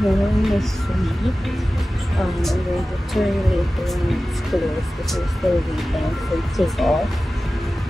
I'm here is sweet. Um, I'm going to turn later when it's closed because we're still waiting for takeoff.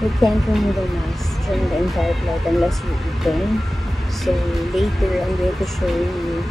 You can't remove the mask during the entire flight unless you're eating. So later, I'm going to show you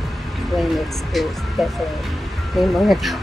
when it's closed kasi may mga tao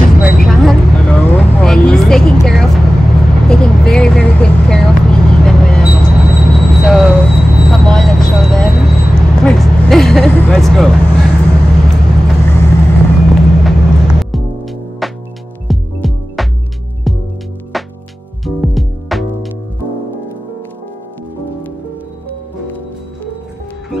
This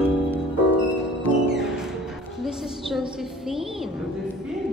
is Josephine.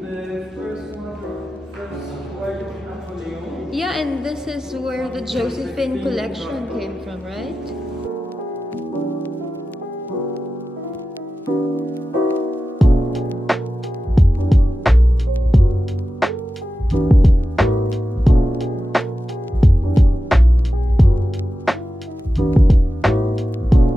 The first one, first wife of Napoleon. Yeah, and this is where the Josephine collection came from, right?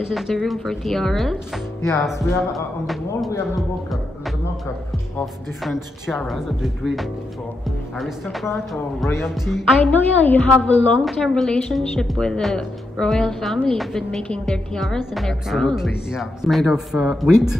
This is the room for tiaras. Yes, we have uh, on the wall. We have the mock-up, the mock-up of different tiaras that they did for aristocrat or royalty. I know, yeah, you have a long-term relationship with the royal family. You've been making their tiaras and their Absolutely, crowns. yeah. It's made of uh, wheat,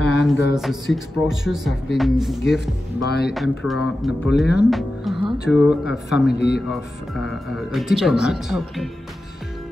and uh, the six brooches have been gifted by Emperor Napoleon Uh-huh. to a family of uh, a, a diplomat. Joseph. Okay.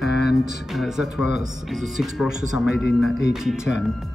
And uh, that was the six brushes are made in 8010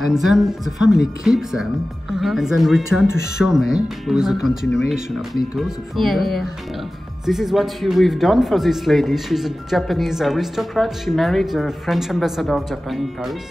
and then the family keeps them Uh-huh. and then return to Chaumet who is a continuation of Nitot the founder. Yeah, yeah, yeah. this is what you, we've done for this lady. She's a Japanese aristocrat. She married the French ambassador of Japan in Paris.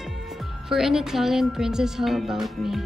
For an Italian princess, how about me?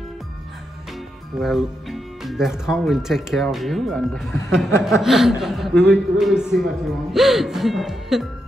well Bertrand will take care of you and we, will, we will see what you want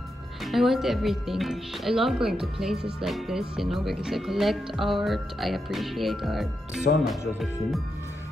I want everything. I love going to places like this, you know, because I collect art, I appreciate art. So much, Josephine.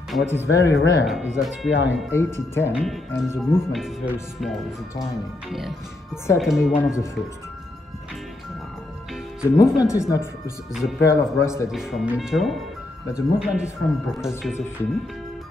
And what is very rare is that we are in 8010 and the movement is very small, it's a tiny. Yeah. It's certainly one of the first. Wow. The movement is not, the pearl of bracelet is from Nitot, but the movement is from Professor Josephine.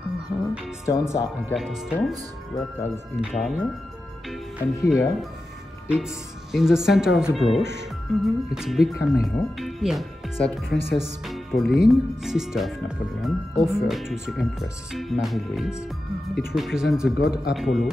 Uh-huh. Stones are agata stones, worked as intaglio. And here it's in the center of the brooch. Mm-hmm. It's a big cameo Yeah. that Princess Pauline, sister of Napoleon, offered to the Empress Marie Louise. It represents the god Apollo.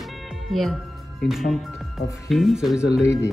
Yeah. In front of him, there is a lady.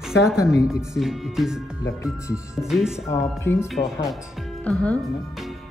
Certainly, it's, it is La Pitié. These are pins for hat. Uh huh. you know?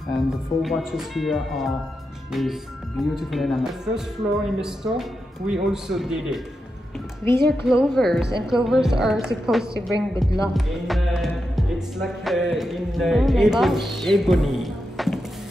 And the four watches here are with beautiful enamel. The first floor in the store, we also did it. These are clovers, and clovers are supposed to bring good luck. In uh, it's like uh, in uh, Oh ebony, ebony.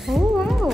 Oh wow.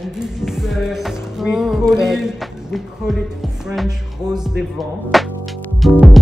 And this is uh, we Oh, call it we call it French rose de vents.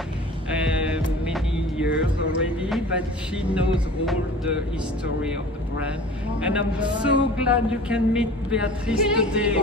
Uh, many years already, but she knows all the history of the brand. And I'm so glad you can meet Beatrice today.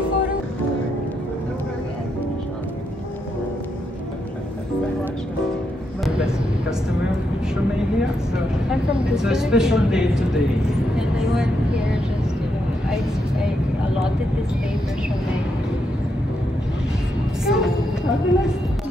My best customer with Chaumet here, so it's a special day today. And I went here just, you know, I, I allotted this day for Chaumet.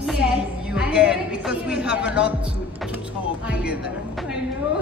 see you again because we have a lot to, to talk together. I know.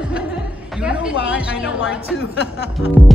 You know why? I know why too.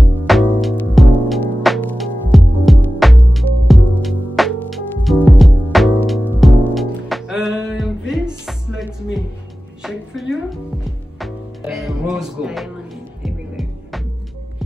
Uh, this, let me check for you. Uh, rose gold, Diamond everywhere.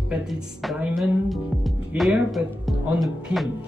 but it's diamond here, but on the pin.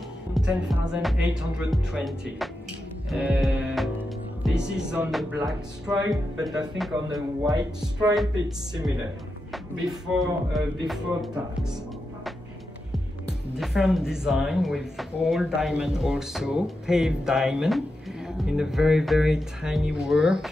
10,820. Uh, this is on the black stripe, but I think on the white stripe it's similar. Before, uh, before tax. Different design with all diamond also, paved diamond in a very, very tiny work.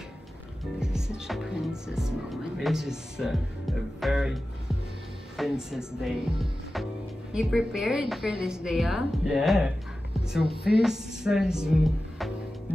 This is such a princess moment. This is uh, a very princess day. You prepared for this day, ah? Yeah. So this is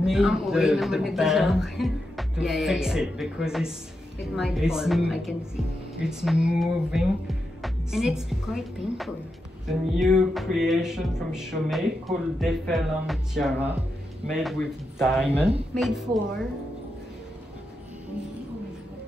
need Ang uwi the, the naman ito sa band to Yeah, yeah, fix yeah. it because it's It might It's fall, m- I can see. it's moving. And it's quite painful. the new creation from Chaumet called Deferland Tiara, made with diamond. Made for?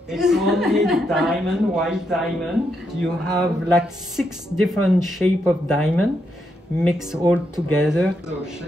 It's only diamond, white diamond. You have like six different shape of diamond mixed all together. So sh-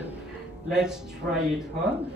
let's try it on.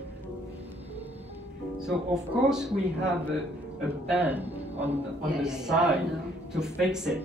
So of course we have a, a band on the, on Yeah, the yeah, yeah, side know. to fix it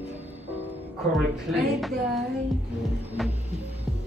correctly.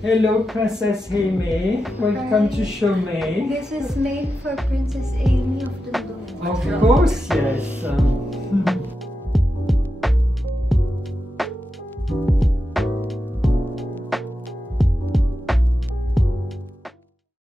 Hello Princess Amy, welcome to Chaumet. This is made for Princess Amy of the Dundon. Of course, yes. Um,